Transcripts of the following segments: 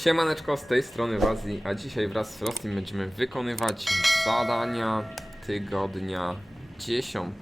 Siemaneczko, z tej strony Wazji, a dzisiaj wraz z Frostim będziemy wykonywać zadania tygodnia 10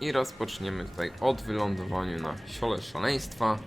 i rozpoczniemy tutaj od wylądowaniu na siole szaleństwa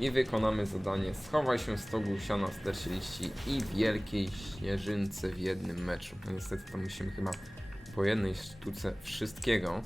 i wykonamy zadanie schowaj się z togu siana stercie liści i wielkiej śnieżynce w jednym meczu. No niestety to musimy chyba po jednej sztuce wszystkiego.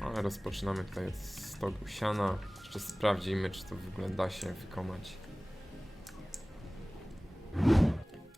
No, Ale rozpoczynamy tutaj od stogu siana. Jeszcze sprawdzimy, czy to w ogóle da się wykonać.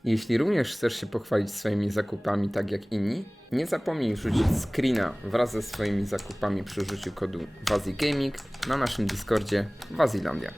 Jeśli również chcesz się pochwalić swoimi zakupami tak jak inni, nie zapomnij rzucić screena wraz ze swoimi zakupami przy użyciu kodu WaziGaming na naszym Discordzie Wazilandia.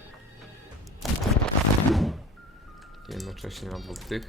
Jednocześnie na dwóch tych.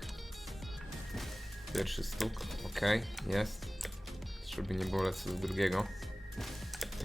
Pierwszy stuk, ok, jest. Żeby nie było lecę z drugiego.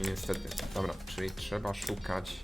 Niestety, dobra, czyli trzeba szukać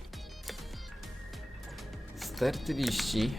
sterty liści.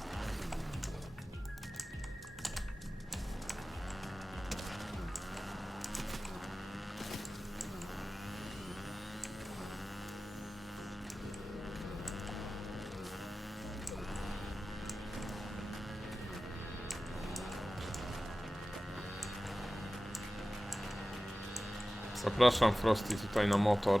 Zapraszam Frosty tutaj na motor.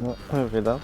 No, już idę.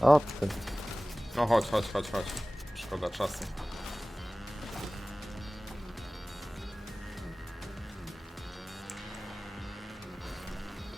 O ty. No chodź, chodź, chodź, chodź. Szkoda czasu.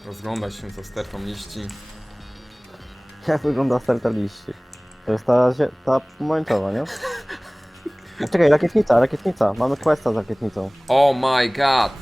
Rozglądaj się za stertą liści. Jak wygląda starter liści? To jest ta, zie- ta pomarańczowa, nie? A czekaj, rakietnica, rakietnica. Mamy questa z rakietnicą. Oh my god!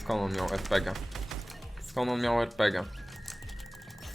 Skąd on miał RPG? Skąd on miał RPG?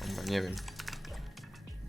Dobra, nie wiem.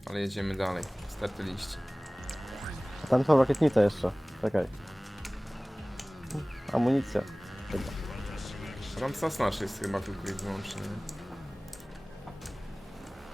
Ale jedziemy dalej. Sterty liści. A tam są rakietnice jeszcze. Czekaj. Amunicja. Chyba. Ramsas nasz jest chyba tylko i wyłącznie.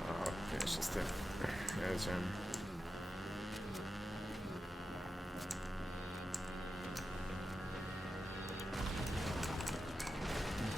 A, jeszcze z tym. Jedziemy.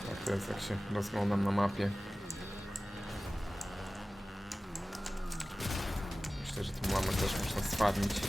Tak to jest jak się rozglądam na mapie. Myślę, że tą mamę też można sfarmić.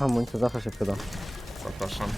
Amunicja zawsze się przyda. Zapraszam.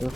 Już.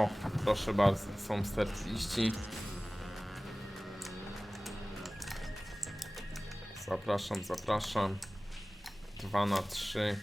O, proszę bardzo, są start liści. Zapraszam, zapraszam. 2 na 3.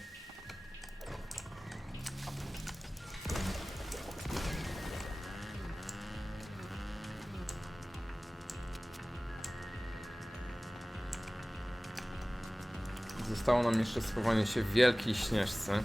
Zostało nam jeszcze schowanie się w wielkiej śnieżce.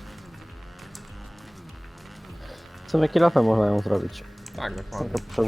Sumie kilofę można ją zrobić. Tak, dokładnie. Tylko przez...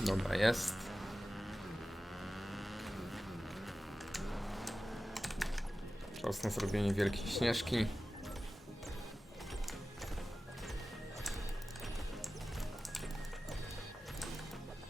Dobra, jest. Czas na zrobienie wielkiej śnieżki.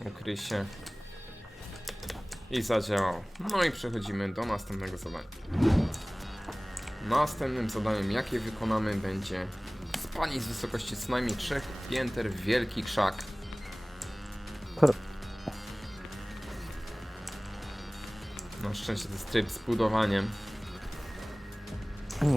Ukryj się. I zadziałał. No i przechodzimy do następnego zadania. Następnym zadaniem, jakie wykonamy, będzie spani z wysokości co najmniej 3 pięter wielki krzak. Na szczęście to jest tryb z budowaniem.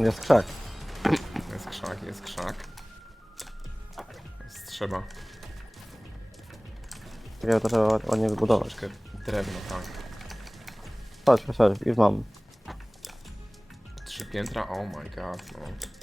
Jest krzak. Jest krzak, jest krzak. trzeba. Czekaj, to trzeba ładnie wybudować. Troszeczkę drewno, tak. Chodź, chodź, chodź, już mam. Trzy piętra, oh my god, no.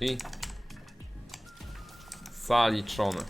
I... Zaliczone.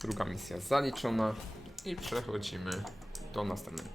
Druga misja zaliczona i przechodzimy do następnej.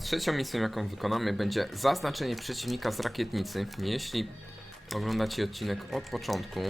Trzecią misją, jaką wykonamy, będzie zaznaczenie przeciwnika z rakietnicy. Jeśli oglądacie odcinek od początku,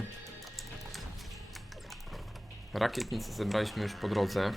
rakietnicę zebraliśmy już po drodze.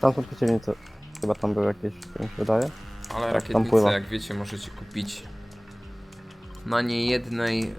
Tam są przeciwnicy. Chyba tam był jakiś, mi się wydaje. Ale tam rakietnicę, pływa. jak wiecie, możecie kupić na niejednej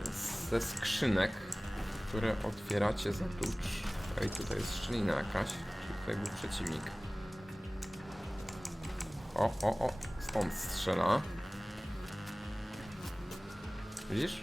ze skrzynek, które otwieracie za klucz. Ej, tutaj jest szczelina jakaś, czyli tutaj był przeciwnik. O, o, o, stąd strzela. Widzisz?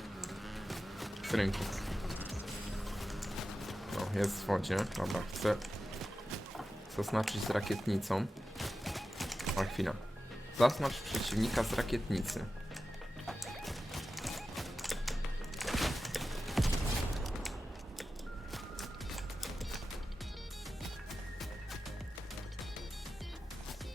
Z rynku. No, jest w wodzie. Dobra, chcę zaznaczyć z rakietnicą. O, chwila. Zaznacz przeciwnika z rakietnicy.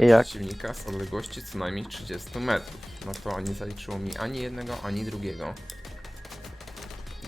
I jak? przeciwnika z odległości co najmniej 30 metrów. No to nie zaliczyło mi ani jednego, ani drugiego.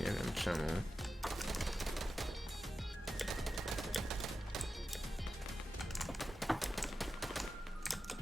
Nie wiem czemu.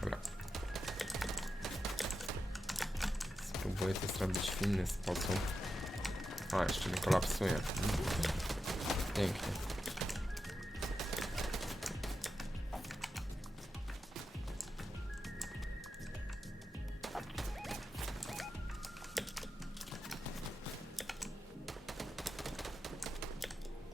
Dobra. Spróbuję to zrobić w inny sposób. A, jeszcze nie kolapsuje. Pięknie.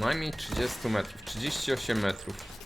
Najmniej 30 metrów. 38 metrów.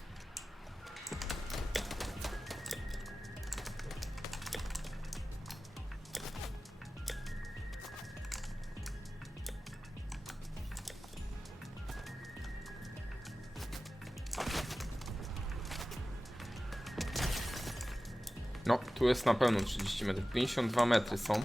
No, tu jest na pewno 30 metrów. 52 metry są.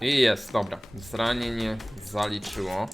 I jest, dobra. Zranienie zaliczyło.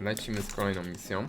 Lecimy z kolejną misją.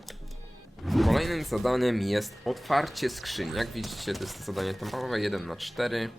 Kolejnym zadaniem jest otwarcie skrzyni. Jak widzicie, to jest zadanie tempowe 1 na 4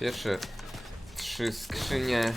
Pierwsze trzy skrzynie.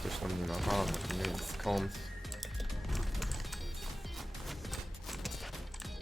Ktoś tam nie nawala, nie wiem skąd.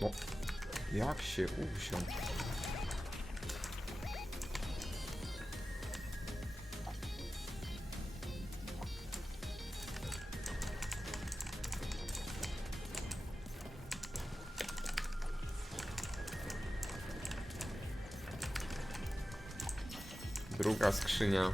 No, jak się uwziął? Druga skrzynia.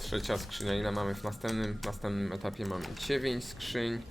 Trzecia skrzynia. Ile mamy w następnym? W następnym etapie mamy 9 skrzyń.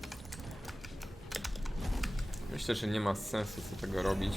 Myślę, że nie ma sensu co tego robić.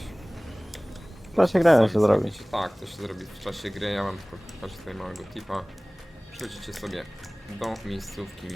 W czasie gry się zrobi. Tak, to się zrobi w czasie gry. Ja mam tylko pokażę tutaj małego tipa. Przechodzicie sobie do miejscówki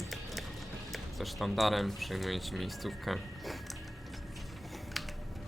ze sztandarem, przejmujecie miejscówkę.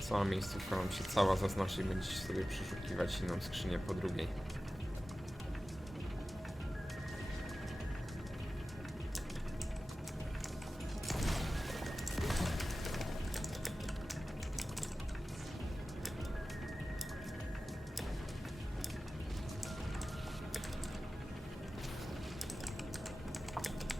Cała miejscówka wam się cała zaznaczy i będziecie sobie przeszukiwać inną skrzynię po drugiej.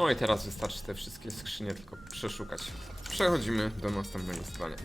No i teraz wystarczy te wszystkie skrzynie tylko przeszukać. Przechodzimy do następnego zadania.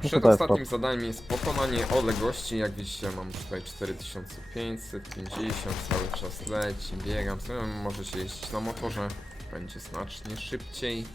Przed to jest ostatnim zadaniem jest pokonanie odległości. Jak widzicie mam tutaj 4550, cały czas leci, biegam. Sobie możecie jeździć na motorze, będzie znacznie szybciej.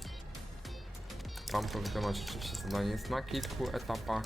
Wam to wykonać. Oczywiście zadanie jest na kilku etapach.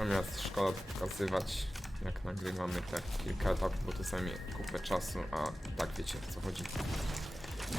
Natomiast szkoda pokazywać, jak nagrywamy te kilka etapów, bo to zajmie kupę czasu, a tak wiecie o co chodzi.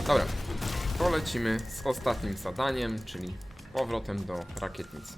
Dobra, polecimy z ostatnim zadaniem, czyli powrotem do rakietnicy.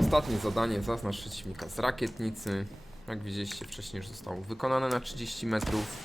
Ostatnie zadanie zaznacz przeciwnika z rakietnicy. Jak widzieliście wcześniej już zostało wykonane na 30 metrów.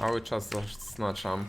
Cały czas zaznaczam.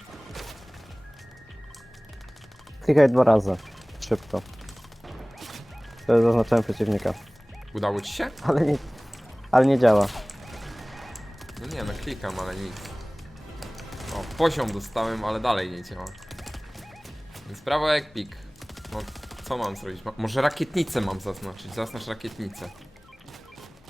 Klikaj dwa razy. Szybko. To zaznaczałem przeciwnika. Udało ci się? Ale nie, ale nie działa. No nie, no klikam, ale nic. O, poziom dostałem, ale dalej nie działa. Więc prawo jak pik. No, co mam zrobić? Ma- może rakietnicę mam zaznaczyć. Zaznacz rakietnicę.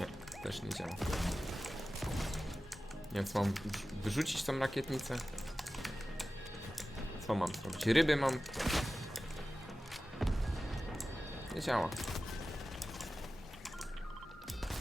Nie, też nie działa. Więc mam wyrzucić tą rakietnicę? Co mam zrobić? Ryby mam? Nie działa.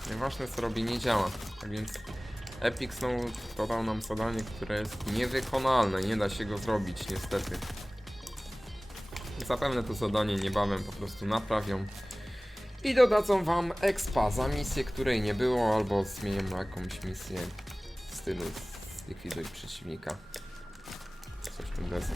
Nieważne co robi, nie działa. Tak więc Epic znowu dodał nam zadanie, które jest niewykonalne, nie da się go zrobić niestety. Zapewne to zadanie niebawem po prostu naprawią i dodadzą wam expa za misję, której nie było, albo zmienią na jakąś misję w stylu zlikwiduj przeciwnika. Coś w tym deseń.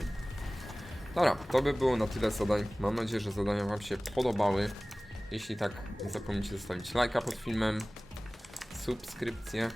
Dobra, to by było na tyle zadań. Mam nadzieję, że zadania wam się podobały. Jeśli tak, nie zapomnijcie zostawić lajka pod filmem, subskrypcję,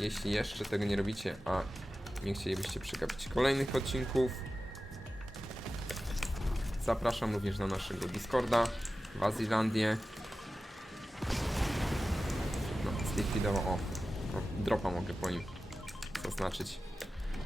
jeśli jeszcze tego nie robicie, a nie chcielibyście przegapić kolejnych odcinków. Zapraszam również na naszego Discorda, Wazilandię. No, zlikwidował, o, dropa mogę po nim zaznaczyć.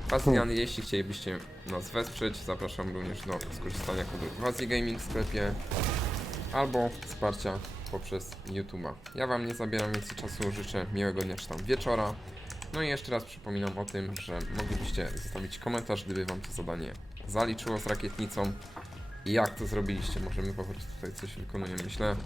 Wazilandię, jeśli chcielibyście nas wesprzeć, zapraszam również do skorzystania kodu Wazi Gaming w sklepie albo wsparcia poprzez YouTube'a. Ja Wam nie zabieram więcej czasu, życzę miłego dnia czy tam wieczora. No i jeszcze raz przypominam o tym, że moglibyście zostawić komentarz, gdyby Wam to zadanie zaliczyło z rakietnicą. I jak to zrobiliście? Może my po prostu tutaj coś wykonujemy. Myślę,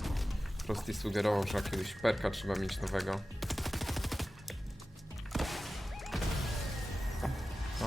Prosty sugerował, że jakiegoś perka trzeba mieć nowego.